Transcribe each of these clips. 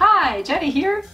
Hi, Jenny here.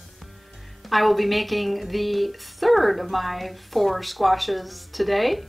I will be making the third of my four squashes today.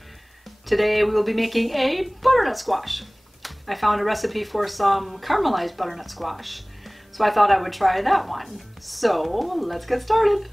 Today we will be making a butternut squash. I found a recipe for some caramelized butternut squash, so I thought I would try that one. So let's get started.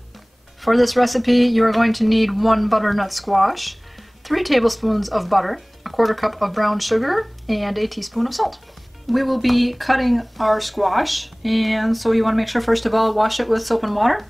For this recipe you are going to need one butternut squash, three tablespoons of butter, a quarter cup of brown sugar, and a teaspoon of salt. We will be cutting our squash and so you want to make sure first of all wash it with soap and water.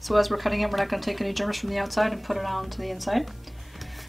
So as we're cutting it we're not going to take any germs from the outside and put it on to the inside.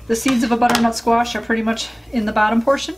The seeds of a butternut squash are pretty much in the bottom portion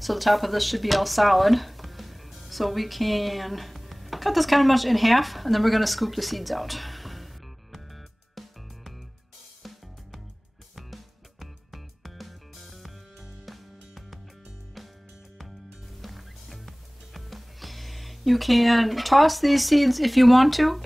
so the top of this should be all solid. So we can cut this kind of much in half and then we're going to scoop the seeds out. You can toss these seeds if you want to,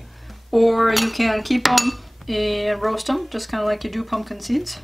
or you can keep them and roast them, just kind of like you do pumpkin seeds.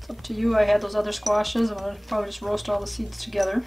It's up to you. I had those other squashes. I'm going to probably just roast all the seeds together.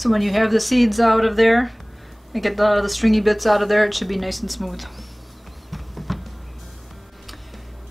So when you have the seeds out of there and get the, the stringy bits out of there, it should be nice and smooth.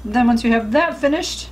Then once you have that finished,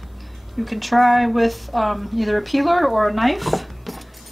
you can try with um, either a peeler or a knife.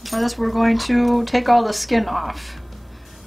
For this we're going to take all the skin off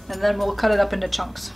and then we'll cut it up into chunks.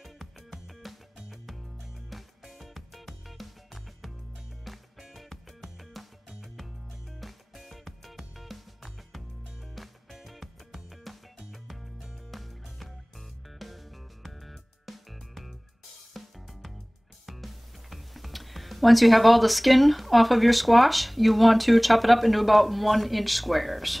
Once you have all the skin off of your squash, you want to chop it up into about one inch squares.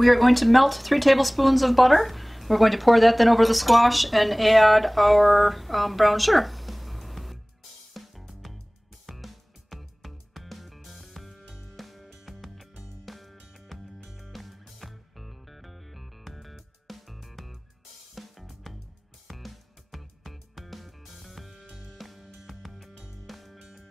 We are going to melt three tablespoons of butter. We're going to pour that then over the squash and add our um, brown sugar.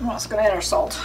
I'm also going to add our salt.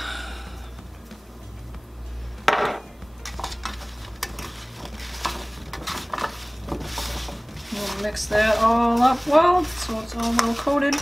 Mix that all up well so it's all well coated.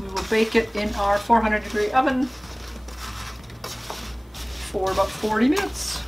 We will bake it in our 400 degree oven for about 40 minutes.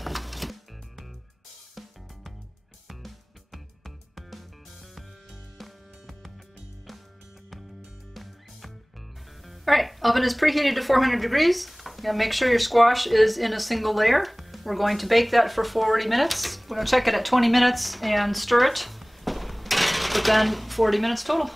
Alright, oven is preheated to 400 degrees. You make sure your squash is in a single layer. We're going to bake that for 40 minutes. We're to check it at 20 minutes and stir it, but then 40 minutes total.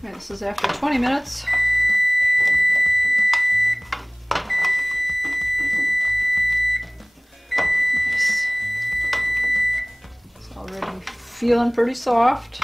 Right, this is after 20 minutes. Nice. It's already feeling pretty soft.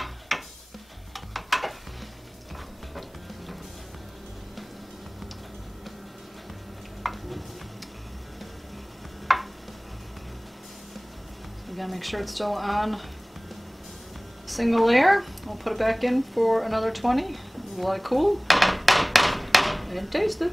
Gotta make sure it's still on single layer. We'll put it back in for another 20. Let it cool and taste it.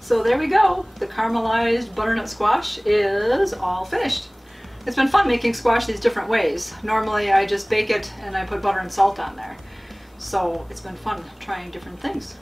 So there we go. The caramelized butternut squash is all finished. It's been fun making squash these different ways. Normally I just bake it and I put butter and salt on there. So it's been fun trying different things.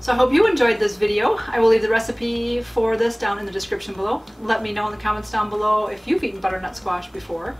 So I hope you enjoyed this video. I will leave the recipe for this down in the description below. Let me know in the comments down below if you've eaten butternut squash before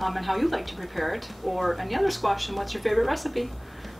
um, and how you like to prepare it or any other squash and what's your favorite recipe.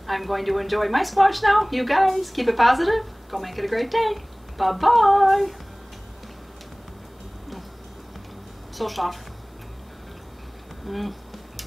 I'm going to enjoy my squash now. You guys keep it positive. Go make it a great day. Bye bye. So soft. Mmm.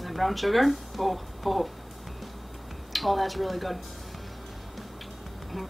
And brown sugar. Oh, oh. Oh, that's really good. Mm.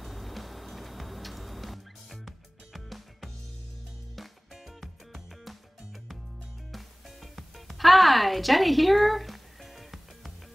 Hi, Jenny here.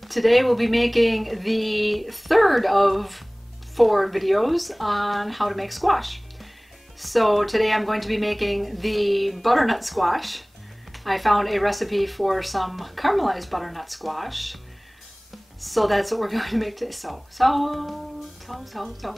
Today we'll be making the third of four videos on how to make squash. So today I'm going to be making the butternut squash. I found a recipe for some caramelized butternut squash. So that's what we're going to make today. So, so, so, so, so.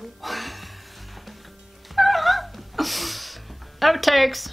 Outtakes.